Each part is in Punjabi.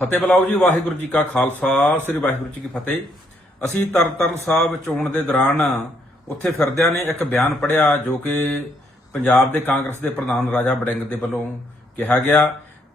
ਫਤਿਹ ਬਲਾਓ ਜੀ, ਵਾਹਿਗੁਰੂ ਜੀ ਕਾ ਖਾਲਸਾ, ਸ੍ਰੀ ਵਾਹਿਗੁਰੂ ਜੀ ਕੀ ਫਤਿਹ। ਅਸੀਂ ਤਰਨਤਾਰਨ ਸਾਹਿਬ ਚੋਣ ਦੇ ਦੌਰਾਨ ਉੱਥੇ ਫਿਰਦਿਆਂ ਨੇ ਇੱਕ ਬਿਆਨ ਪੜਿਆ ਜੋ ਕਿ ਪੰਜਾਬ ਦੇ ਕਾਂਗਰਸ ਦੇ ਪ੍ਰਧਾਨ ਰਾਜਾ ਬੜਿੰਗ ਦੇ ਵੱਲੋਂ ਕਿਹਾ ਗਿਆ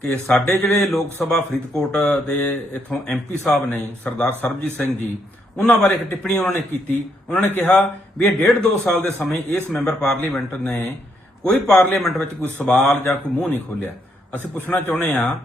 ਕਿ ਸਾਡੇ ਜਿਹੜੇ ਲੋਕ ਸਭਾ ਫਰੀਦਕੋਟ ਦੇ ਇਥੋਂ ਐਮਪੀ ਸਾਹਿਬ ਨੇ, ਸਰਦਾਰ ਸਰਬਜੀਤ ਸਿੰਘ ਜੀ, ਉਹਨਾਂ ਬਾਰੇ ਇੱਕ ਟਿੱਪਣੀ ਉਹਨਾਂ ਨੇ ਕੀਤੀ। ਉਹਨਾਂ ਨੇ ਕਿਹਾ ਵੀ ਇਹ ਡੇਢ ਦੋ ਸਾਲ ਦੇ ਸਮੇਂ ਇਸ ਮੈਂਬਰ ਪਾਰਲੀਮੈਂਟ ਨੇ ਕੋਈ ਪਾਰਲੀਮੈਂਟ ਵਿੱਚ ਕੋਈ ਸਵਾਲ ਜਾਂ ਕੋਈ ਮੂੰਹ ਨਹੀਂ ਖੋਲਿਆ ਅਸੀਂ ਪੁੱਛਣਾ ਚਾਹੁੰਦੇ ਆ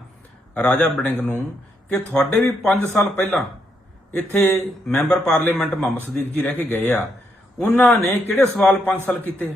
ਰਾਜਾ ਬੜਿੰਗ ਨੂੰ ਕਿ ਤੁਹਾਡੇ ਵੀ 5 ਸਾਲ ਪਹਿਲਾਂ ਇੱਥੇ ਮੈਂਬਰ ਪਾਰਲੀਮੈਂਟ ਮੁਹੰਮਦ ਸਦੀਕ ਜੀ ਰਹਿ ਕੇ ਗਏ ਆ, ਉਹਨਾਂ ਨੇ ਕਿਹੜੇ ਸਵਾਲ 5 ਸਾਲ ਕੀਤੇ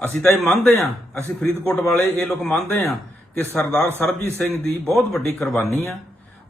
ਅਸੀਂ ਤਾਂ ਇਹ ਮੰਨਦੇ ਆ ਅਸੀਂ ਫਰੀਦਕੋਟ ਵਾਲੇ ਇਹ ਲੋਕ ਮੰਨਦੇ ਆ ਕਿ ਸਰਦਾਰ ਸਰਬਜੀਤ ਸਿੰਘ ਦੀ ਬਹੁਤ ਵੱਡੀ ਕੁਰਬਾਨੀ ਆ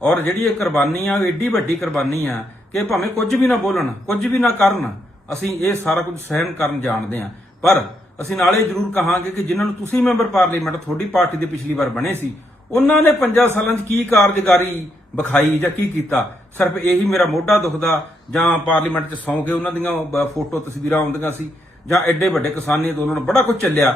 ਔਰ ਜਿਹੜੀ ਇਹ ਕੁਰਬਾਨੀ ਆ, ਉਹ ਏਡੀ ਵੱਡੀ ਕੁਰਬਾਨੀ ਆ ਕਿ ਭਾਵੇਂ ਕੁਝ ਵੀ ਨਾ ਬੋਲਣ, ਕੁਝ ਵੀ ਨਾ ਕਰਨ, ਅਸੀਂ ਇਹ ਸਾਰਾ ਕੁਝ ਸਹਿਣ ਕਰਨ ਜਾਣਦੇ ਆ ਪਰ ਅਸੀਂ ਨਾਲੇ ਜ਼ਰੂਰ ਕਹਾਂਗੇ ਕਿ ਜਿਨ੍ਹਾਂ ਨੂੰ ਤੁਸੀਂ ਮੈਂਬਰ ਪਾਰਲੀਮੈਂਟ, ਤੁਹਾਡੀ ਪਾਰਟੀ ਦੇ ਪਿਛਲੀ ਵਾਰ ਬਣੇ ਸੀ ਉਹਨਾਂ ਨੇ 5 ਸਾਲਾਂ 'ਚ ਕੀ ਕਾਰਜਕਾਰੀ ਵਿਖਾਈ ਜਾਂ ਕੀ ਕੀਤਾ? ਸਿਰਫ ਇਹੀ ਮੇਰਾ ਮੋਢਾ ਦੁਖਦਾ, ਜਾਂ ਪਾਰਲੀਮੈਂਟ 'ਚ ਸੌਂ ਕੇ ਉਹਨਾਂ ਦੀਆਂ ਫੋਟੋ ਤਸਵੀਰਾਂ ਆਉਂਦੀਆਂ ਸੀ, ਜਾਂ ਐਡੇ ਵੱਡੇ ਕਿਸਾਨੀ ਅੰਦੋਲਨ ਬੜਾ ਕੁਝ ਚੱਲਿਆ।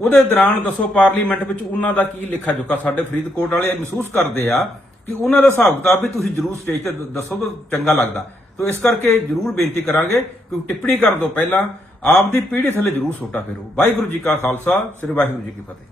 ਉਹਦੇ ਦੌਰਾਨ ਦੱਸੋ ਪਾਰਲੀਮੈਂਟ ਵਿੱਚ ਉਹਨਾਂ ਦਾ ਕੀ ਲਿਖਾ ਜੁਕਾ ਸਾਡੇ ਫਰੀਦਕੋਟ ਵਾਲੇ ਮਹਿਸੂਸ ਕਰਦੇ ਆ ਕਿ ਉਹਨਾਂ ਦਾ ਹਿਸਾਬ ਕਿਤਾਬ ਵੀ ਤੁਸੀਂ ਜਰੂਰ ਸਟੇਜ ਤੇ ਦੱਸੋ ਤਾਂ ਚੰਗਾ ਲੱਗਦਾ। ਤੋ ਇਸ ਕਰਕੇ ਜਰੂਰ ਬੇਨਤੀ ਕਰਾਂਗੇ ਕਿ ਟਿੱਪਣੀ ਕਰਨ ਤੋਂ ਪਹਿਲਾਂ ਆਪ ਦੀ ਪੀੜ੍ਹੀ ਥੱਲੇ ਜਰੂਰ ਸੋਟਾ ਫੇਰੋ। ਵਾਹਿਗੁਰੂ ਜੀ ਕਾ ਖਾਲਸਾ, ਸ੍ਰੀ ਵਾਹਿਗੁਰੂ ਜੀ ਕੀ ਫਤਿਹ।